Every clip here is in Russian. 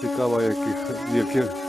цікаво, яких, яких.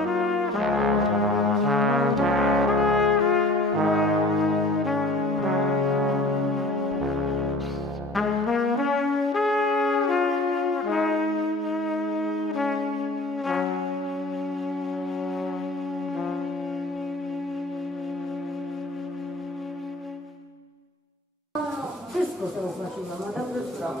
Wszystko to oznaczyłam, a tam już sprawy.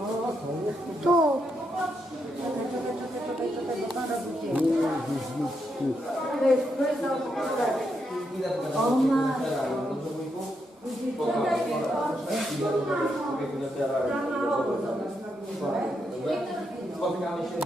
O, to jest tu. Czekaj, czekaj, czekaj, czekaj, czekaj, bo pan robi zdjęcie. To jest, to jest autobus. O. Spotykamy się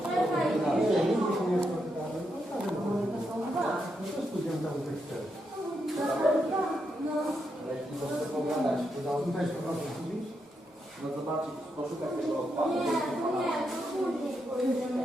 tutaj spróbować zrobić? No zobaczyć, poszukać tego odpadu. Nie, nie, to później pójdziemy.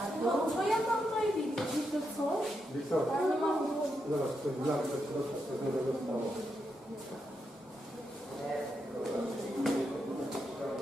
A to? No, bo ja tam tutaj widzę. Wiecie co? Wiesz co? Ale mam... Zobacz, coś dla mnie, coś do tego dostało.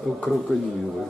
To krokodile.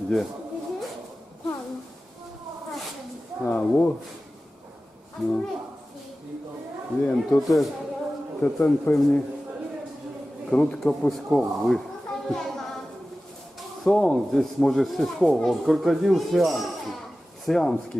Gdzie? Tam. A, ło. Może się schował, krokodyl syamski. Syamski.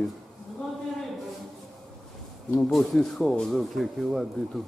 No bo się schował, zobacz jaki ładny tu.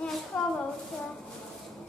Nie, schował się.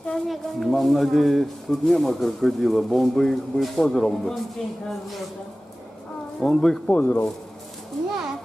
To z niego nie Mam nadzieję, тут ma krokodyla, bo on by ich by pożrał by. On by ich pożrał. Nie.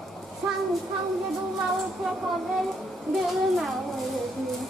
Tam, tam gdzie był mały krokodyl, były małe ludzi.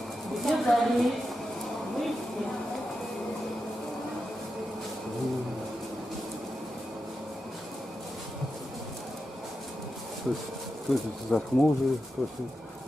Ktoś, ktoś zachmurzy, ktoś...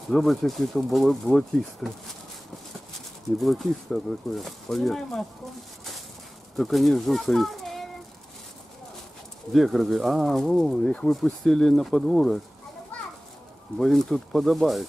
Zobacz, jakie to było блатисто. Не блатисто, а такое поверх. Только не их. Крокодилы? А, во, их выпустили на подворок. Бо им тут подобает.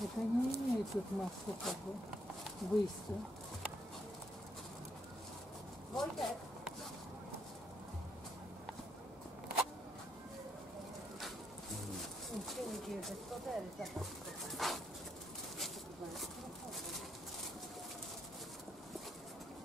Это не имеет тут массу как бы выйти.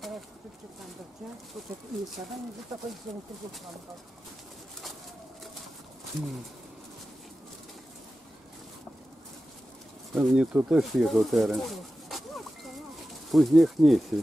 Teraz przeczytam, dobrze? Poczekaj, nie siadam, nie wysoko się nie przeczytam. Pewnie to też jego teren. Pусть niech niesie.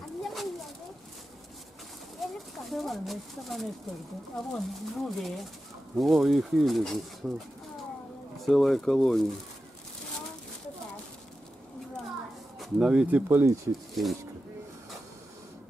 Schowany, schowany w torbie. A won, drugie. О, их или тут всё. Целая колония. Навіть і полічить стіночка.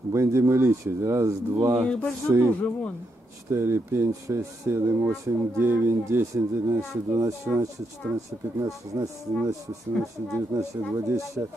Будемо лічити. Раз, два, Не, три, dużo, won. 4, 5, 6, 7, 8, 9, 10, 11, 12, 13, 14, 15, 16, 17, 18, 19, 20,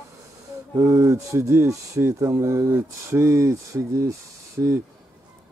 е, 30, там, е, 3, 30,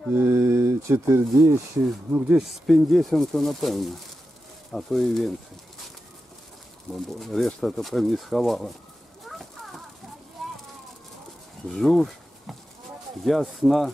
е, 40, ну gdzieś z 50 to na pewno, a to i więcej. Bo, bo reszta to pewnie schowała. Żółw Ясно.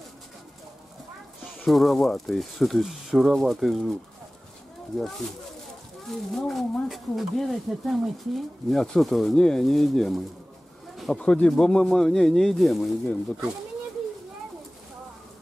Щуроватий. Що ти щуроватий жук? Ясно. І знову маску уберете, там іти. Ні, що то? Ні, не йдемо. Обходи, бо ми, ми ні, не йдемо, йдемо. Бо то, Мені біжені.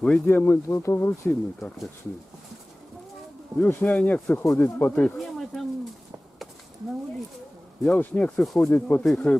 ви йдемо, бо то в руці ми так як шли. Już nie, nie chcę chodzić po tych, Йдемо там на вулиці. ja już nie chcę chodzić po tych e,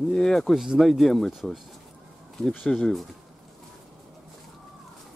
якось знайдемо щось. не живо.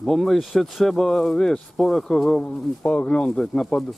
Бо ми ще треба, віж, спора кого пооглядати на поду.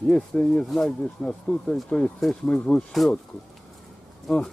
Якщо не знайдеш нас тут, то і це ж ми в щетку. О.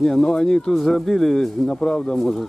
Не, ну вони тут зробили, направда може.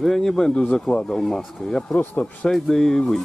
Ну, я не буду закладав маски, я просто пшейду і вийду.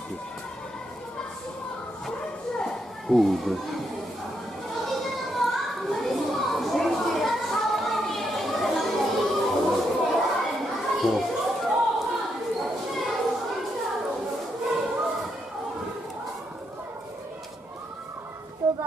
Ужас.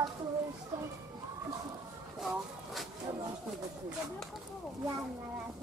Chyba tu jeszcze. Ja na raz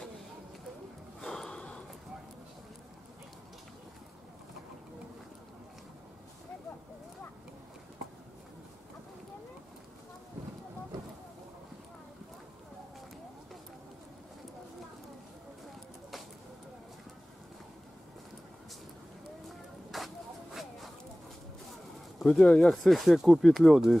Хотя я chcę себе купить лёды.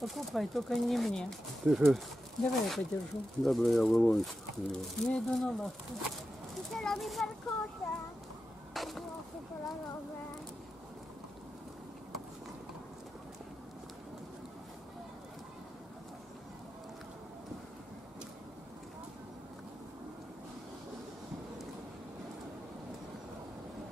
Покупай, тільки не мені. Тихо, Давай я подержу. добре, я вилончу. Я йду на лавку. Warkocze. Włosy kolorowe. Я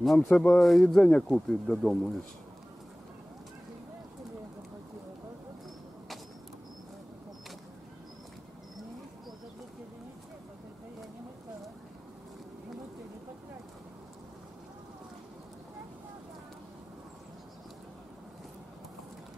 Нам треба їдзення купити додому.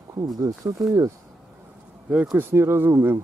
Курда, що то є? Я якось не розумію.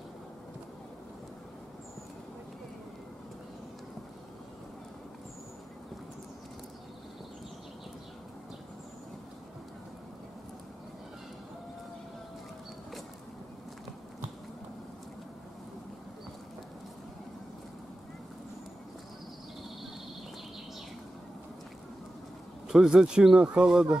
Coś zaczyna холода.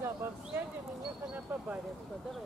Забав, сядем и нехай побарятся. Давай.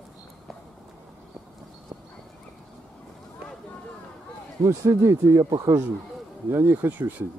Сядем, давай. Ну сидите, я похожу. Я не хочу сидеть.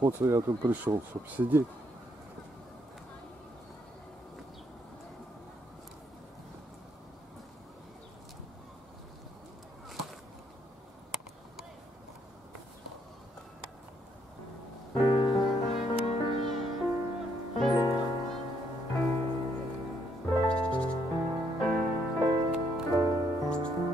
Вот я тут пришел, чтобы сидеть.